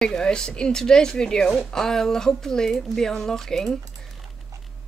Hey guys, in today's video I'll hopefully be unlocking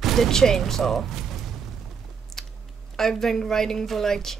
the chainsaw. I've been grinding for like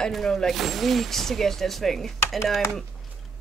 I don't know like weeks to get this thing and I'm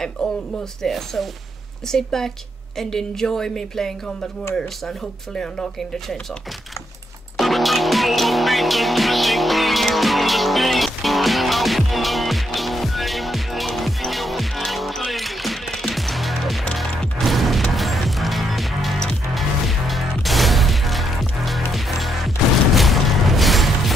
I'm almost there so sit back and enjoy me playing Combat Warriors and hopefully unlocking the chainsaw.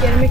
Kidding me?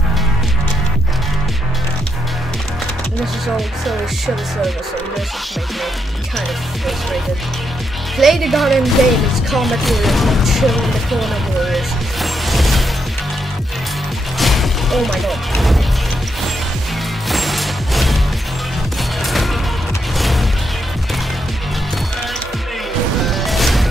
This is also a shell server, so this is making me kind of frustrated. Play the goddamn game, it's combat warriors, not chill in the corner warriors. Oh my god.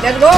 Let's go!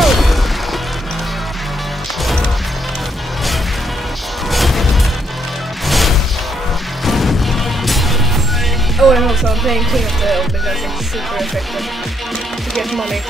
Oh, and also I'm playing King of the Hill because it's super effective to get money.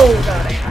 Oh, got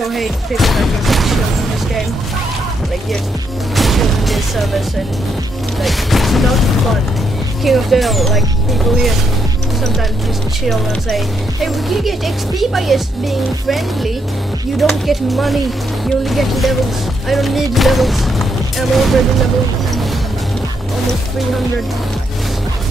also hate people that just chill in this game? Like, you chill in this service and, like, it's not fun. King of the Hill, like, people here sometimes just chill and say, hey, we can get XP by just being friendly. You don't get money, you only get levels. I don't need levels. I'm already level almost 300.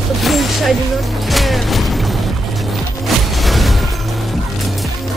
So please, I do not care.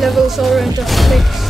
Levels aren't a fix.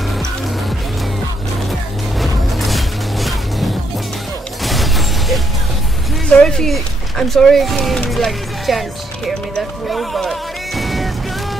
Sorry if you, I'm sorry if you like can't hear me that well, but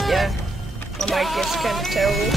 yeah, my mic is kind of terrible.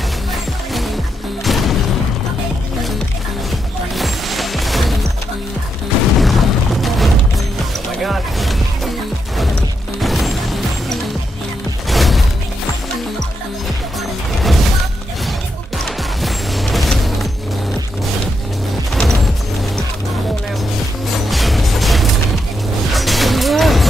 Oh my god.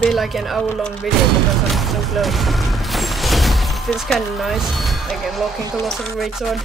Be like an hour long video because I'm so close. Feels kind of nice, like unlocking Colossal Greatsword.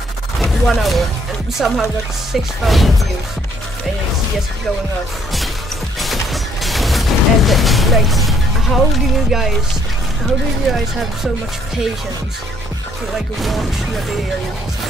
One hour and somehow got 6,000 views. And it's just going up. And like, how do you guys, how do you guys have so much patience to like watch the video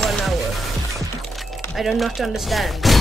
one hour? I do not understand.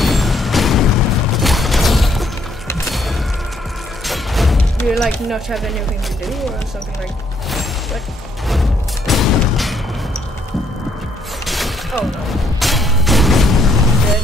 You like not have anything to do or something like? What? Oh no. Dead.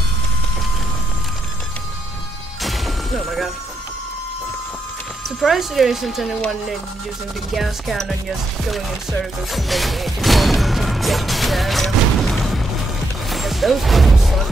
Oh my god. Surprised there isn't anyone using the gas can and just going in circles and making it to get to the area. Because those people suck.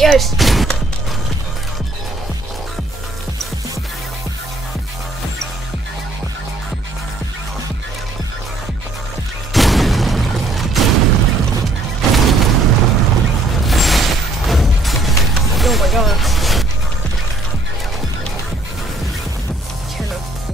Yes!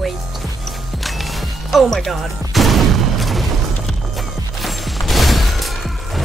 Wait. Oh my god.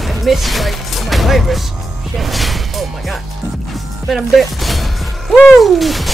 I missed my my virus. Shit. Oh my god. But I'm dead. Woo!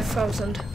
5,000.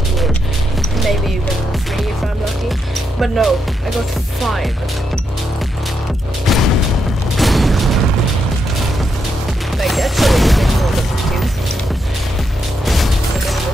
Or maybe even three if I'm lucky. But no, I got five. Like that's a little bit more than two. Oh,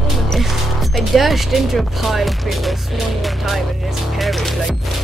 oh, I dashed into a pile it was one one time and just parried like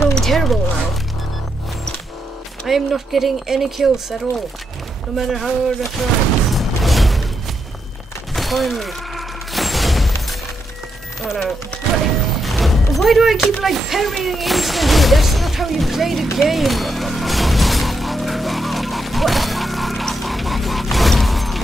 going terrible now. I am not getting any kills at all, no matter how hard I try. Finally. Oh no. Why, why do I keep like parrying instantly? That's not how you play the game. What?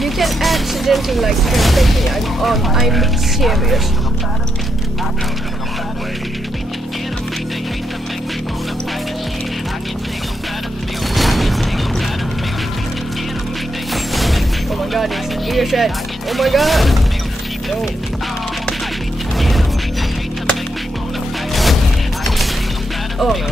You can accidentally like perfectly. I'm on. I'm serious. My god, it's ear shut. Oh my god. No. Oh no.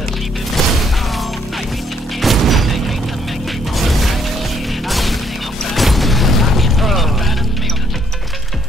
Oh.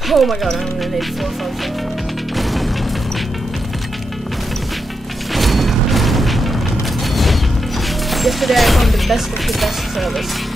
Oh my god, I'm gonna need four functions. Yesterday I found the best of the best service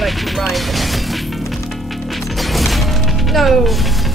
like grind. No!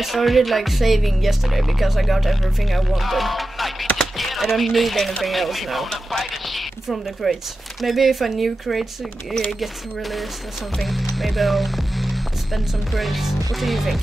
I started like saving yesterday because I got everything I wanted. I don't need anything else now from the crates. Maybe if a new crate uh, gets released or something, maybe I'll spend some crates. What do you think?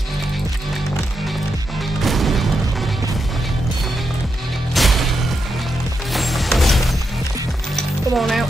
Come on out.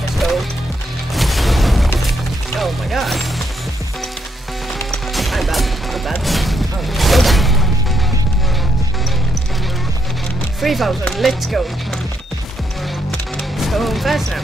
Let's go. Oh my god. Bad. Oh, so bad. 3,000. Let's go. Go home fast now.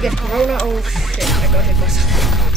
Get corona. Oh shit, I got hit myself.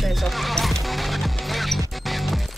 The.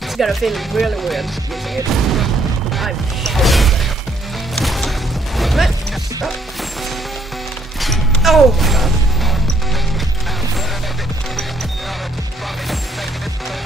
It's gonna feel really weird using it. I'm. Oh. oh my god.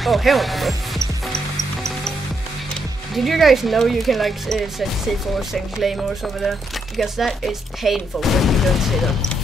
Oh hell no. Did you guys know you can like uh, set C4s and claymores over there? Because that is painful when you don't see them.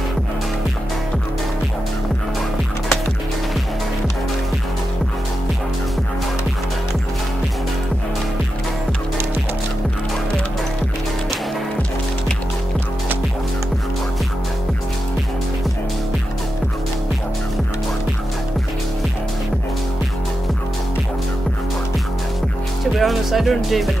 Don't even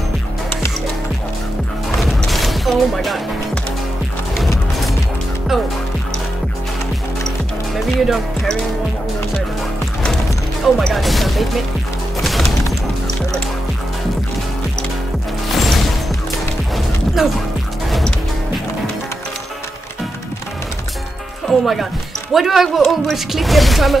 Why do I always oh, click every time I...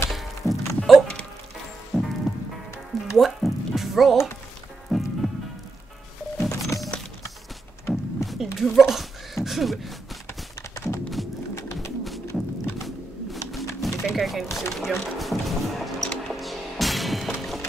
Oh! What? Draw? Draw. you think I can super jump?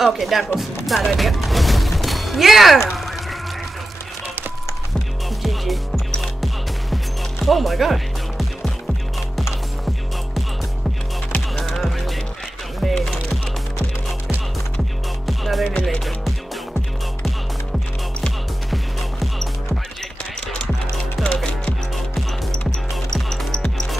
Okay, that was a bad idea. Yeah! Oh my god.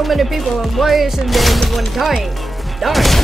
So many people and why isn't there anyone dying? Darn.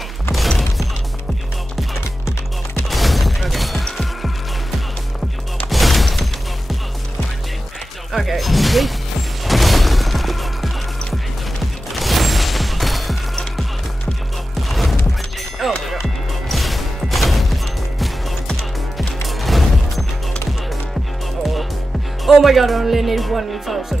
1000.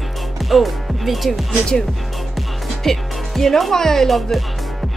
Oh, V2, V2. P you know why I love the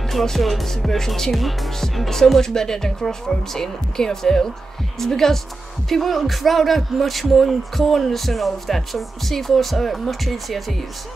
Crossroads version 2 so much better than Crossroads in King of the Hill? It's because people crowd out much more in corners and all of that, so C4s are much easier to use.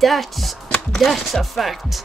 That's, that's a fact.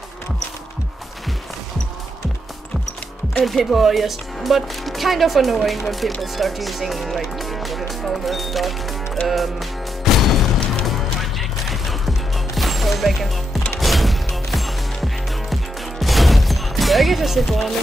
And people are just, but kind of annoying when people start using like, what is called, I forgot, um, or bacon. Did I get a sip on me?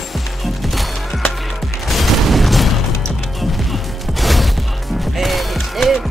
And it's dead.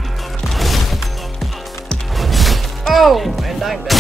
Oh, and I'm dead.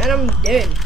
And I'm dead.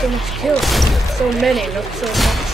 So much kills. So many, not so much.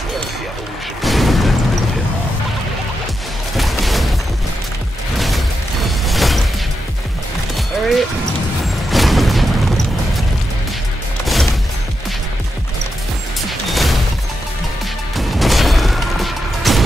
Alright.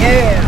Yeah.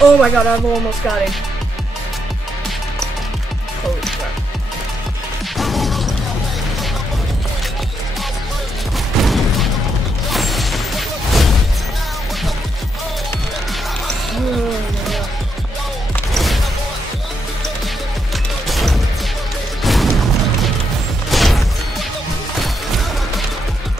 Oh. oh my god, I've almost got it.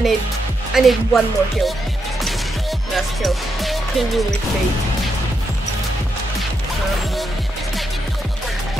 I need I need one more kill. Last kill. Who will it be? Um,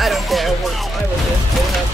I don't care, I will I will just go ahead.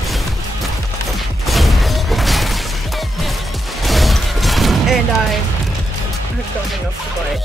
And I have got enough to buy it.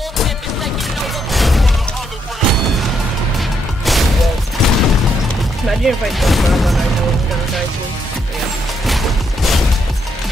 Imagine if I don't one, I know I'm gonna die soon. Yeah.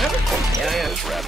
Yeah, I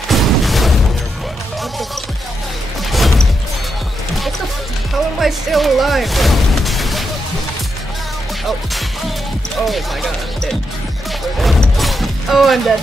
still alive? Oh. Oh my god, I'm dead. Oh, I'm dead.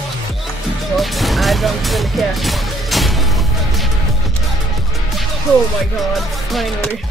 Well, I don't really care. Oh my god, finally.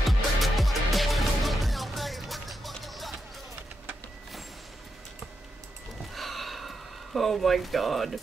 Oh my god.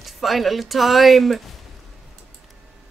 It's finally time.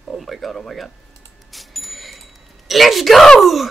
Oh my god, oh my god. Let's go!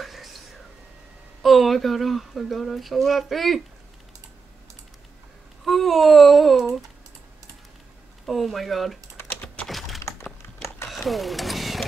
Oh my god, oh my god, I'm so happy. Oh. Oh my god. Holy shit.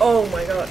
Oh my god.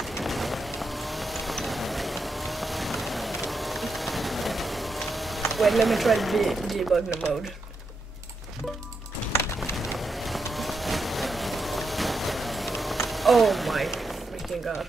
Wait, let me try the debug the mode. Oh my freaking god.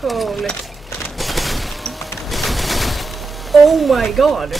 Holy. Oh my god.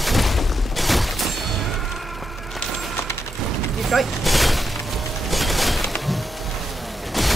You try.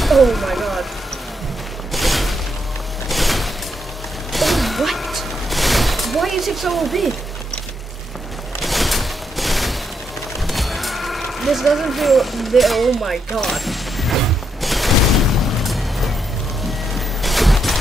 Oh my god. Oh, what? Why is it so big? This doesn't feel oh my god.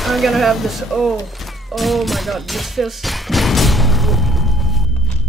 I'm gonna have this oh oh my god, this feels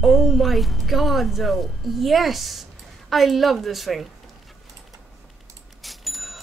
Oh my god though. Yes! I love this thing.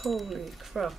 Holy crap.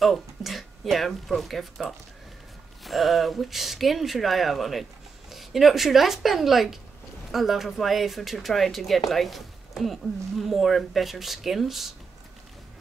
Oh, yeah, I'm broke, I forgot. Uh, which skin should I have on it? You know, should I spend like a lot of my effort to try to get like more and better skins?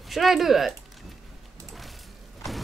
Should I do that?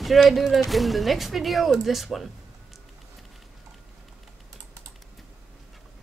Should I do that in the next video or this one?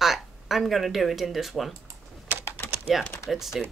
I, I'm gonna do it in this one. Yeah, let's do it.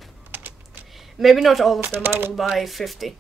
Maybe not all of them, I will buy 50.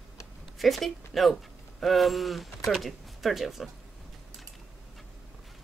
50? No. Um, 30. 30 of them.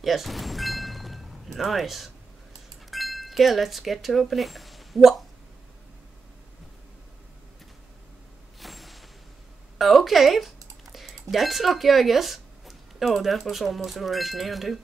Yes. Nice. Okay, let's get to opening. What? Okay. That's lucky, I guess. Oh, that was almost a orange neon too.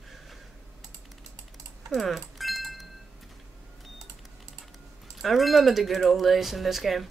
Huh. I remember the good old days in this game.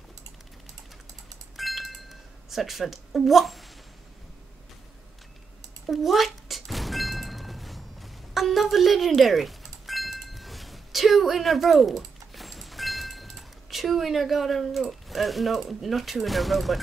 Such fun. What? What? Another legendary. Two in a row. Two in a goddamn row. Uh, no, not two in a row, but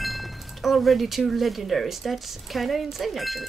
already two legendaries. That's kind of insane, actually.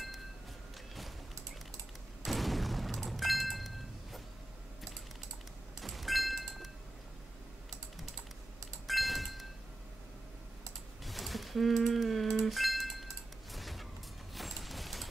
Hmm.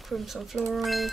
Crimson floral.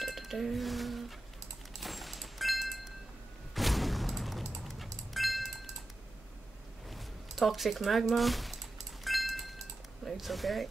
Da, da, da. Toxic magma. It's okay.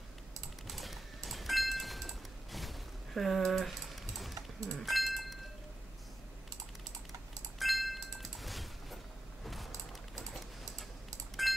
Uh, hmm.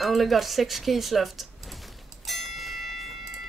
I only got six keys left.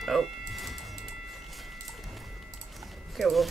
Oh. Okay, well.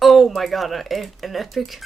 Oh my god, an epic.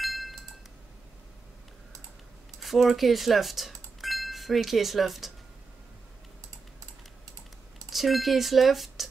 Four keys left. Three keys left. Two keys left.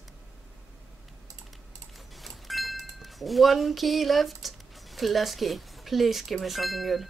One key left. Last key. Please give me something good.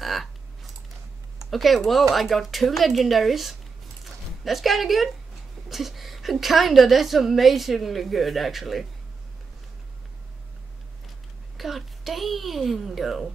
Ah. Okay, well, I got two legendaries. That's kind of good. kinda, that's amazingly good, actually. God dang, though.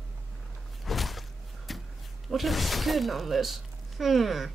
What looks good on this? Hmm.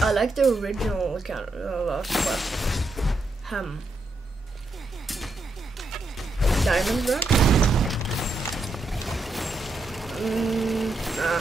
I like the original kind of a lot, but hum. Diamond rock? Mm, nah.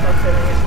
Not feeling it.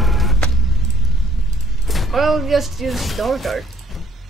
I'll just use dark art.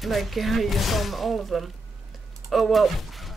Like I use on all of them. Oh well,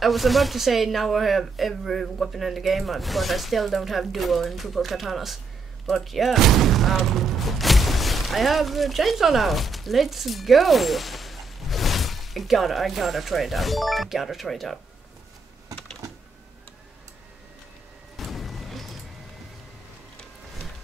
I was about to say now I have every weapon in the game, but I still don't have dual and triple katanas. But yeah, um, I have a chainsaw now. Let's go. I gotta, I gotta try it out. I gotta try it out.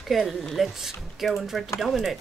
Okay, let's go and try to dominate.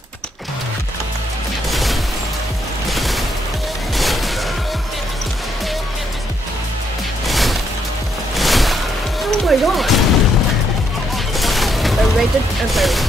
Oh my god! I rated buried.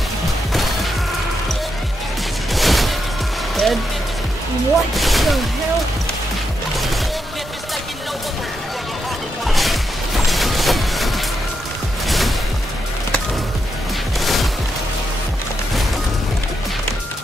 Dead. What the hell?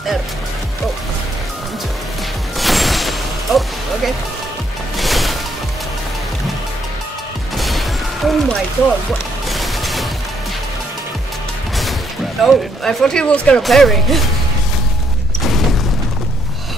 There. Oh. Oh, okay. Oh my god, what? Oh, I thought he was gonna parry.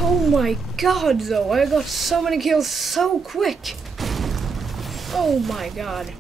oh my god, though, I got so many kills so quick. Oh my god.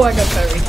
Oh, I got parried.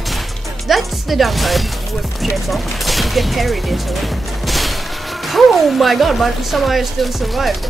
That's the downside with chainsaw. You get parried easily. Oh my god, but somehow I still survived.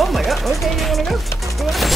Oh my god, okay, you wanna go? You wanna go?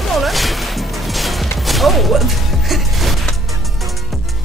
Come on now. Oh!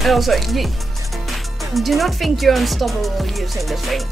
and also, you, do not think you're unstoppable using this thing.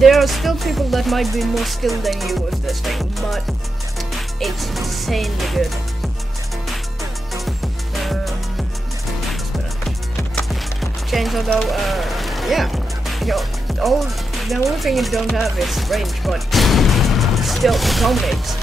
There are still people that might be more skilled than you with this thing, but it's insanely good. Um, chainsaw though, uh, yeah. Yo, all, the only thing you don't have is range, but still dominates.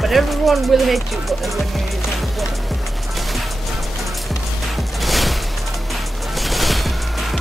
But everyone will hate you when you're using weapon.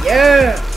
Yeah!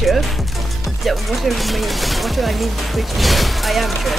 Sure. Yeah, what I mean? What I mean sure? I am sure.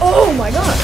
Oh my god!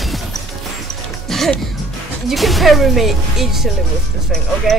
you can parry me easily with this thing, okay?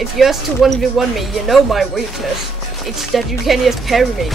If you ask to 1v1 me, you know my weakness. It's that you can just parry me.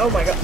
Oh my god.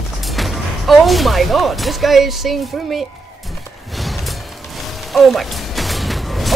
Oh my god, this guy is seeing through me. Oh my.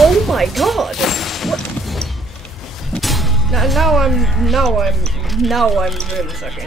Oh my god. What? Now, now I'm, now I'm, now I'm really sucking.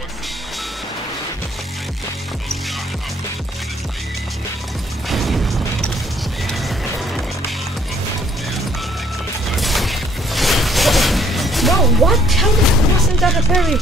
No, what? How wasn't that a parry?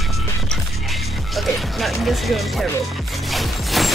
Okay, now this is going terrible.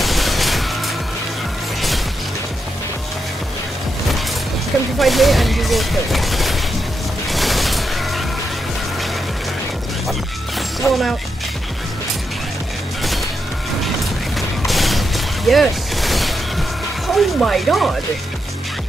Come to fight me and you will kill me. Come on out. Yes. Oh my god.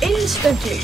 Instantly.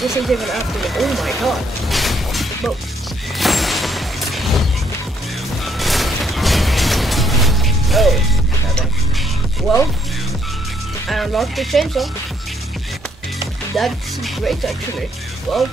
This isn't even after the- oh my god. Whoa. Oh. Well, I unlocked the chainsaw. That's great actually. Well,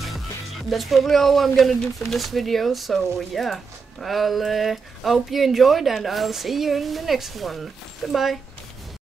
that's probably all I'm gonna do for this video, so yeah. I'll, uh, I hope you enjoyed and I'll see you in the next one. Goodbye.